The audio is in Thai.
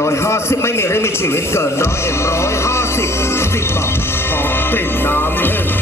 ร้อยห้าสิบไม่มีอะไมีชีวิตเกินร้อยเอ็ดร้อยห้าสิบสิบบาทขอมกลิ่น้ำเห็น